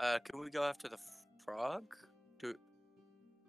Uh, can we go after the f- frog? Do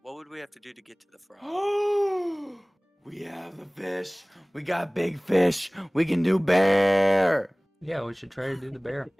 what would we have to do to get to the frog? we have the fish. We got big fish. We can do bear. Yeah, we should try to do the bear.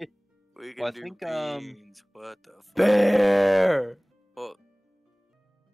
We can Well, I do think, um. What the fuck? Bear. Well,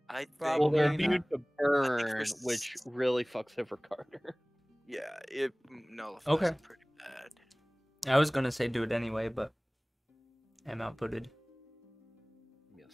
I think. Well, Probably they're not. immune to burn, there's- which really fucks over Carter. Yeah, it nullifies Okay. pretty bad. I was gonna say do it anyway, but I'm outputted. Yes.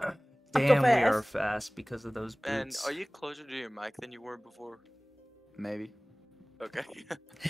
Damn, we are fast because of those boots. And are you closer to your mic than you were before? Maybe. Okay.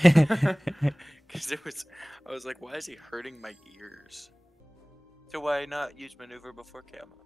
Because it was, I was like, why is he hurting my ears? So why not use maneuver before camo?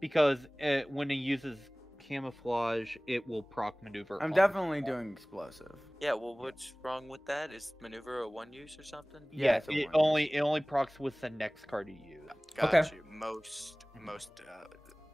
Because uh when he uses camouflage, it will proc maneuver. I'm definitely doing explosive. Yeah, well, what's wrong with that? Is maneuver a one use or something? Yeah, Yeah, it one. only it only procs with the next card you use. Got Okay. you. Most, most, uh,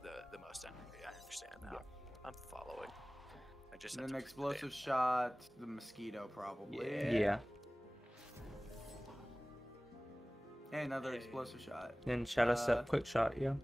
the the most enemy. I understand now. I'm following. I just And have then explosive shot, the mosquito probably. Yeah. yeah. And another Hey. explosive shot. Then shadow Uh, step, quick shot. Yeah.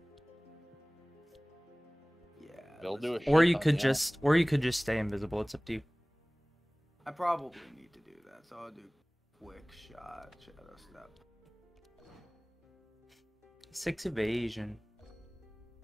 Yeah. They'll do a see. shit Or you could yeah. just, or you could just stay invisible. It's up to you. I probably need to do that, so I'll do quick shot, shadow step. Six evasion.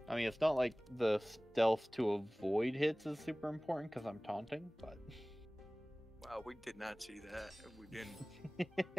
I mean, it's not like the stealth to avoid hits is super important because I'm taunting, but Wow, we did not see that. We didn't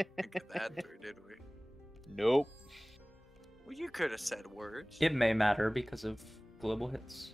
think of that through, did we? nope. Well, you could have said words. It may matter because of global hits.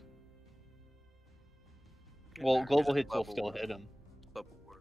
It Well, global hits will still hit him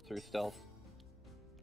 through stealth.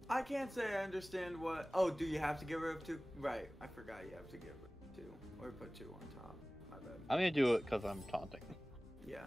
I can't say I understand what. Oh, do you have to give her up two? Right, I forgot you have to give her two, or put two on top. My bad. I'm gonna do it because I'm taunting. Yeah,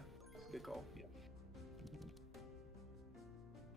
good call.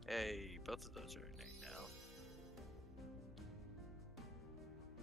Hey, both of those are innate now.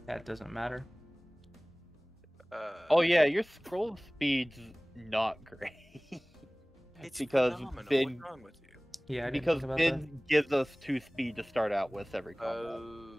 That doesn't matter. Uh, Oh yeah, your scroll speed's not great. It's because phenomenal. Bin- What's wrong with you? Yeah, I didn't because think about Bin gives us two speed to start out with every combat. Oh,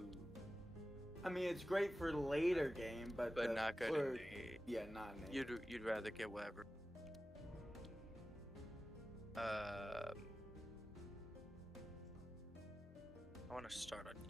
I mean, it's great for later game, but but the- not good for- innate. Yeah, not innate. You'd you'd rather get whatever. Um, I want to start on you.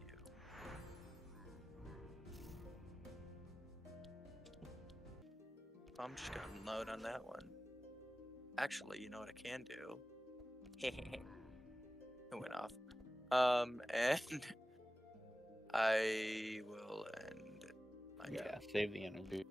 I'm just gonna load on that one. Actually, you know what I can do? it went off. Um, and I will end my yeah. turn. save the energy.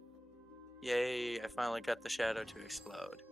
Yay, I finally got the shadow to explode.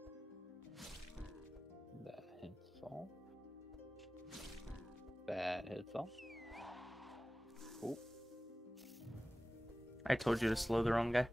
That hits all. That hits all. I told you to slow the wrong guy.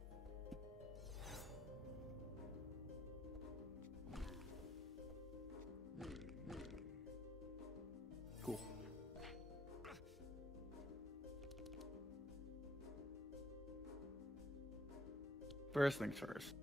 First things first.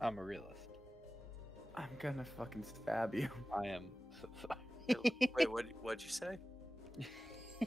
I'm a realist. I'm gonna fucking stab you. I am so Wait, sorry. Wait, what? What'd you say?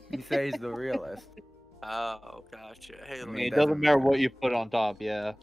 He says the realist. Oh, gotcha. Hey, I look. mean, it doesn't doesn't matter matter. what you put on top, yeah.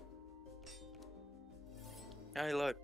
Hey, look.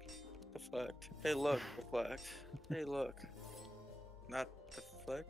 Deflect. Hey, look. Deflect. Hey, look. Not deflect.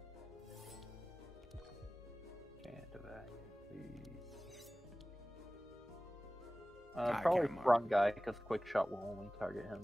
Uh, I probably can't front guy, because quick shot will only target him.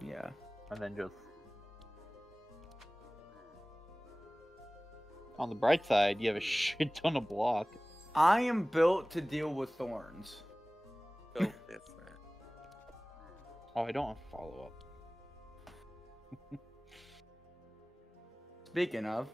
Yeah. And then just. On the bright side, you have a shit ton of block. I am built to deal with thorns. Built different. Oh, I don't have follow up. Speaking of,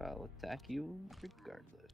I'll attack you regardless.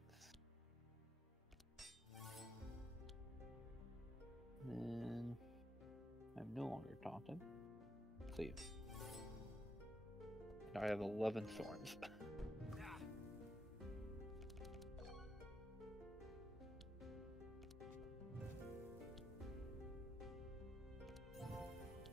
And I'm no longer taunting. See. I have 11 thorns.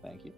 Thank you.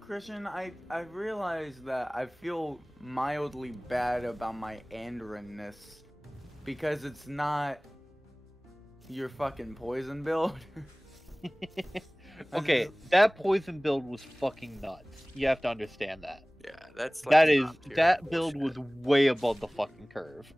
Christian, I I realize that I feel mildly bad about my Andrenness because it's not your fucking poison build. okay, that poison build was fucking nuts. You have to understand that. Yeah, that's like that is that build was way above the fucking curve.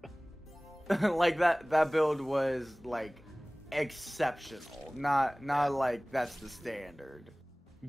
like that that build was like exceptional. Not not like that's the standard.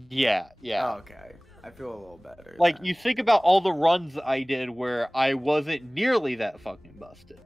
Yeah, yeah. Oh, okay. I feel a little better. like you think about all the runs I did where I wasn't nearly that fucking busted.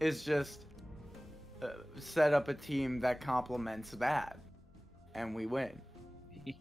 it's just uh, set up a team that complements that and we win.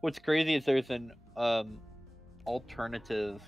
What's crazy is there's an um alternative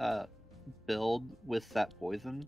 uh build with that poison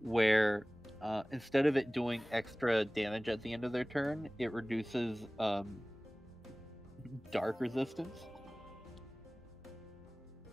where uh, instead of it doing extra damage at the end of their turn, it reduces um dark resistance.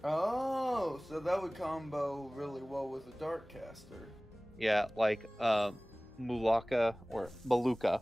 Oh, so that would combo really well with a dark caster. Yeah, like um Mulaka or Malukah.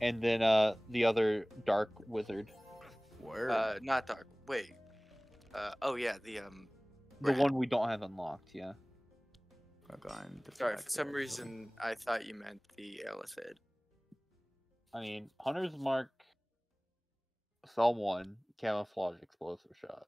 And then uh the other dark wizard. Word. Uh, not dark. Wait. Uh, oh yeah, the um. The one we don't have unlocked, yeah. Sorry, for some it. reason I thought you meant the Elithid. I mean, Hunter's Mark, Someone Camouflage Explosive Shot.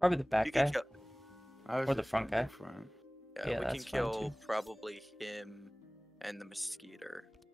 Probably the back You guy. kill. I was or the front guy. Front. Yeah, Yeah, we can kill too. probably him and the mosquito.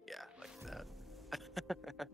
Yeah, like that.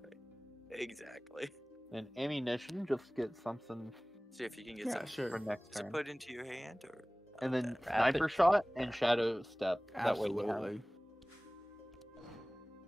exactly. And ammunition, just get something See if you can get Yeah, some sure. for next to turn. put into your hand or. And then Sniper Shot and Shadow Step. That way we have. Absolutely.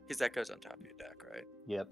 Because that goes on top of your deck, right? Yep.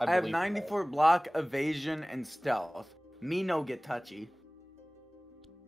I, have believe- 94 block, evasion, and stealth. Me no get touchy.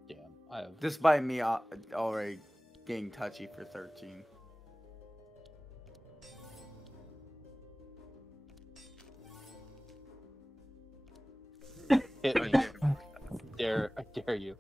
Damn, I have. Despite me uh, already getting touchy for 13. Hit me. dare, I dare you.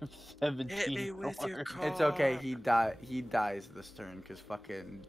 17. Hit me with your car. It's okay. He die. He dies this turn because fucking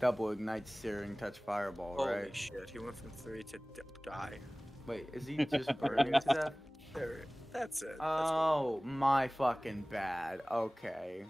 double ignite searing touch fireball, Holy right? shit! He went from three to d- die. Wait, is he just burning to death? There, that's it. That's Oh my fucking bad. Okay.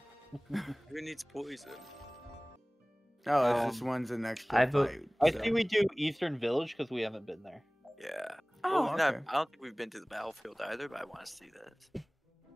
Who needs poison? Oh, Um, this one's an extra I vote- fight. I think we do Eastern Village because we haven't been there. Yeah. Oh, Well, no, okay. I don't think we've been to the battlefield either, but I want to see this.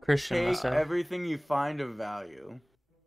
Christian Take must everything you find of value.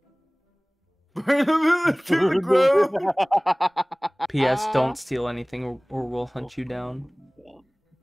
Burn the village to the ground. P.S. Don't steal anything or, or we'll hunt you down.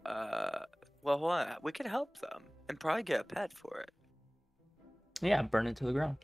Uh, well, hold on. We could help them and probably get a pet for it. Yeah, burn it to the ground.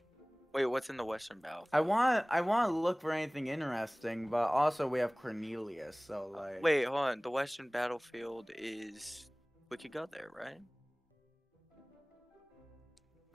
Wait, what's in the Western Battlefield? I want I want to look for anything interesting, but also we have Cornelius, so uh, like. Wait, hold on. The Western Battlefield is. We could go there, right?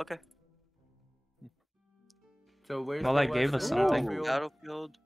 Okay. So where's Well, the that gave us Western something. Battlefield? Battlefield.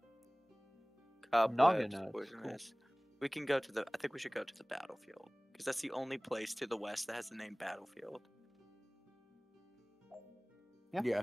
Cobwebs, Nagana, cool. poisonous. We can go to the. I think we should go to the battlefield because that's the only place to the west that has the name battlefield. Yeah. Yeah.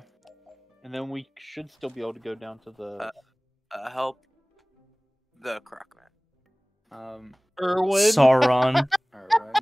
And then we should still be able to go down to the Uh, Uh, help the Crockman. Um. Irwin. Sauron All right.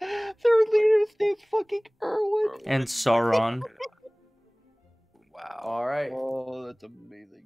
Their leader's name's fucking Irwin. and Sauron. Wow. All right. Oh, that's amazing.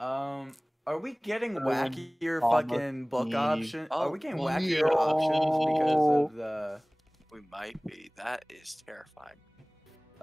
Um. Are we getting Irwin wackier fucking book Lee. options? Are Oh, we getting oh, wackier no. options because of the We might be. That is terrifying.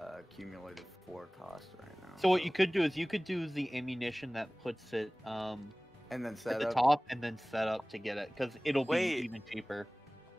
Uh, cumulative four cost right now? So what you could do is you could do the ammunition that puts it um and then at the up. top and then set up to get it because it'll Wait. be even cheaper.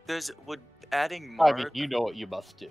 There's would adding I mean, you know what you must do.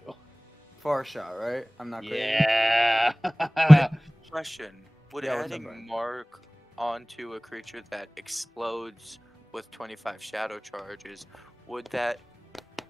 Far shot, right? I'm not crazy. Yeah. Question: Would Yeah, adding Mark onto a creature that explodes with 25 shadow charges would that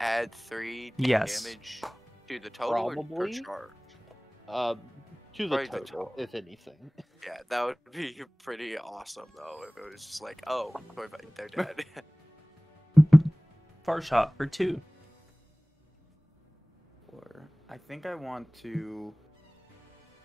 add three Yes. damage to the total or Probably. per charge? Um, to the Probably the total, total. if anything. Yeah, that would be pretty awesome though if it was just like, oh, they're dead. Far shot for two. Or I think I want to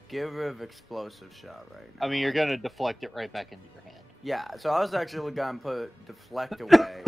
give rid of explosive shot right now. I mean, you're gonna deflect it right back into your hand. Yeah, so I was actually gonna put deflect away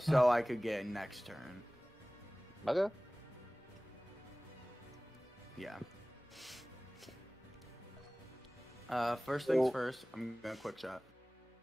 so I could get next turn. Okay. Yeah. Uh, first things Well- first. I'm gonna quick shot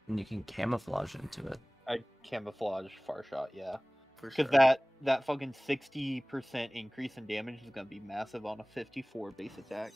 And you can camouflage into it. I camouflage far shot, yeah. for sure. Because that that fucking sixty percent increase in damage is gonna be massive on a fifty-four base attack.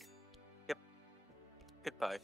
Yep. Goodbye.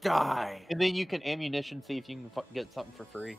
die. And then you can ammunition see if you can get something for free.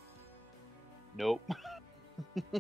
Nope.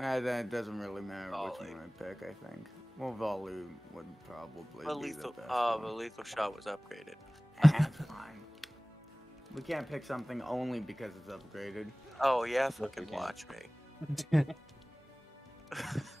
Uh, that doesn't really matter which one I pick. I think. Well, volley would probably But be lethal, the best. uh, one. the lethal shot was upgraded. That's fine. We can't pick something only because it's upgraded. Oh yeah, fucking watch me.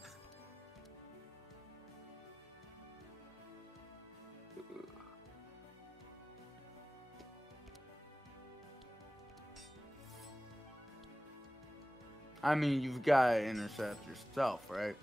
I mean, you've got to intercept yourself, right?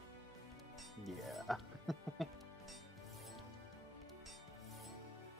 Yeah.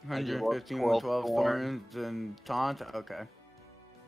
115 12 with 12 thorns. thorns and taunt. Okay.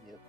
Yep.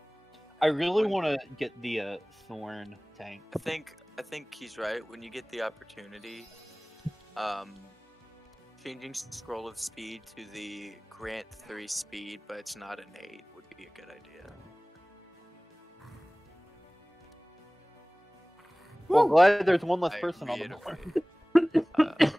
I really want to get the uh, Thorn tank. I think I think he's right. When you get the opportunity, um, changing scroll of speed to the grant three speed, but it's not an eight, would be a good idea. Well, glad there's one less I person on the board. reiterate. uh,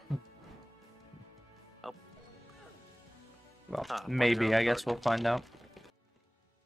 Well, Huh, maybe. I guess we'll find out.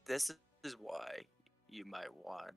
this is why you might want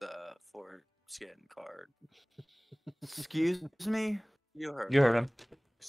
the four foreskin card. Excuse me. You heard. You heard him.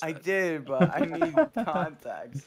I did, but I need context.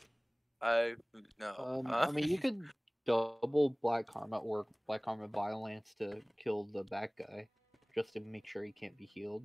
I no. Um, uh, I mean, you could double Black Karma or Black Karma Violence to kill the bad guy, just to make sure he can't be healed.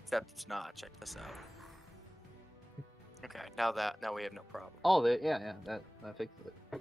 Except it's not. Check this out. Okay, now that now we have no problem. Oh, that, yeah, yeah, that that fixes it.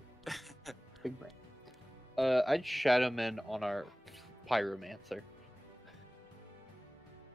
Big brain. Uh, I'd Shadowman on our Pyromancer.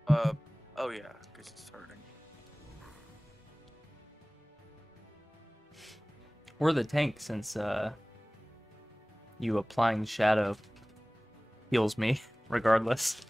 Uh, oh yeah, because it's hurting. We're the tank since uh, you applying shadow heals me regardless.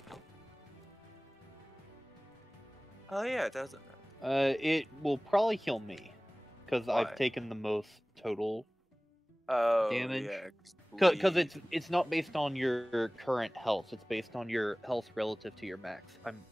Oh yeah, it doesn't. Uh, it will probably heal me, because I've taken the most total. Oh Damage? yeah. Because bleed. it's it's not based on your current health. It's based on your health relative to your max. I'm,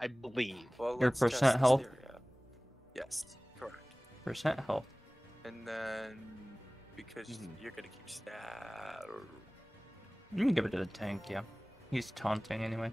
I believe. well, your percent health? theory. Yes, correct. Percent health. And then because Mhm. you're gonna keep stat or You can give it to the tank, yeah. He's taunting anyway.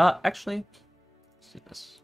Uh, actually, let's see this.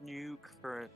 new current.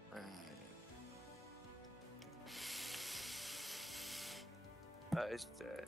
Uh, it's dead.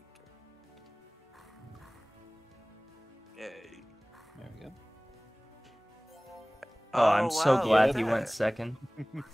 Yay. There we go. Oh, I'm so wow, glad he at went second. That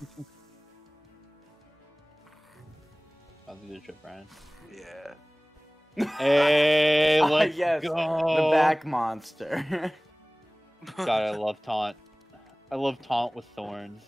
was a good shot, Brian. Yeah. Hey, Ah, let's yes, go. The back monster. God, I love taunt. I love taunt with thorns.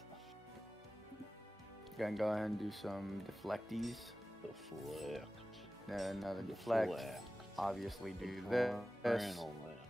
Gonna go ahead and do some deflecties. Deflect. Then another deflect. Obviously do this.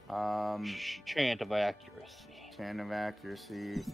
Um, Chant of accuracy. chant of accuracy.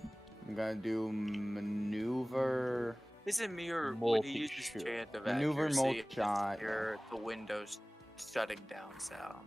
I'm gonna do maneuver. Isn't mirror when he uses Multi-shot. chant of Maneuver accuracy, multi-shot. Hear the windows shutting down sound.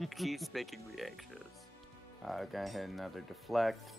It keeps making me anxious. Uh, gonna hit another deflect.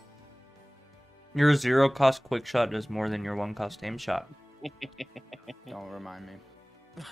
Your zero cost quick shot does more than your one cost aim shot. Don't remind me.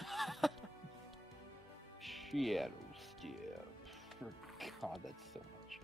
Shadow step. God, that's so much.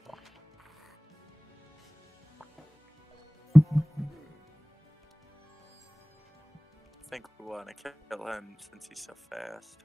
I think we want to kill him since he's so fast.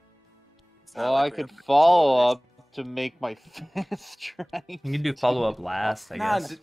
It's not Well, like I we could follow up to make my fast strike. You can do follow up last, I Nah, guess. d-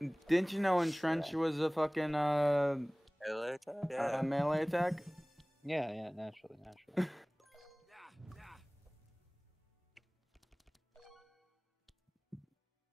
di- didn't you know entrench was a fucking uh, Melee attack? uh Yeah. melee attack? Yeah, yeah, naturally, naturally.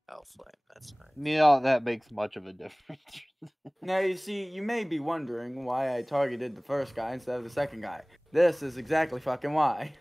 I'll flame That's nice. Yeah, that makes much of a difference. Now you see, you may be wondering why I targeted the first guy instead of the second guy. This is exactly fucking why.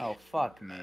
Oh fuck me.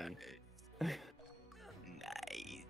Nice.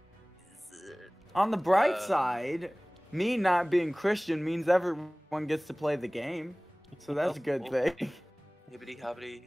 On the bright Um, side, me not being Christian means everyone gets to play the game. So that's a good Oh. thing. Hibbity hobbity,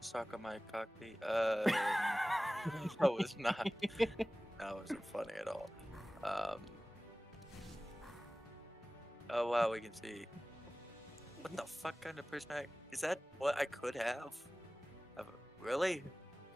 suck on my cockney. Uh, that was not. That wasn't funny at all. Um. Oh wow, we can see. What the fuck kind of prismatic? Is that what I could? Have Really?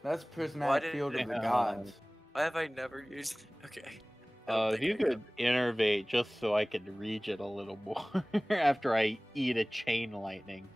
That's prismatic did- field of the gods. Why have I never used? It? Okay. Uh, if you I could innervate just so I could reach it a little more after I eat a chain lightning.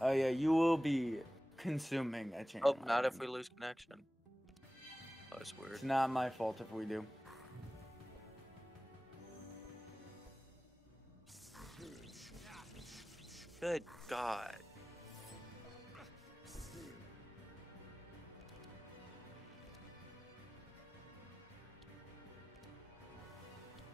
Oh yeah, you will be consuming a chain. Oh, not if we lose connection. Oh, that's weird. It's not my fault if we do. Good God.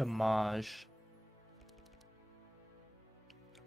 Damage.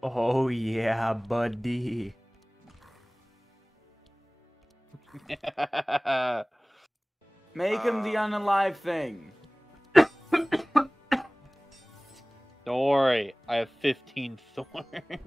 Oh yeah, buddy. Make him the Uh, unalive thing. Don't worry, I have 15 thorns.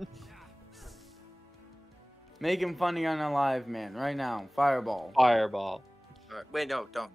Make him funny unalive man right now. Fireball. Fireball. Alright, wait, no, don't.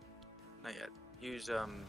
Not yet. Use, um,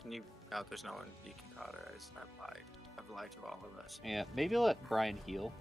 can you, oh, there's no one you can cauterize. I've lied. I've lied to all of us. Yeah, maybe let Brian heal.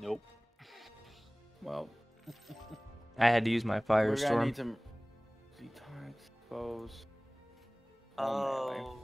Nope. Well, I had to use my we're gonna firestorm. need some. Retard expose. Oh.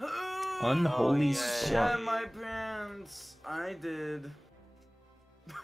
oh. Unholy oh, yeah, storm. Yeah, my pants. I did.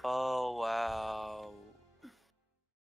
Oh, wow.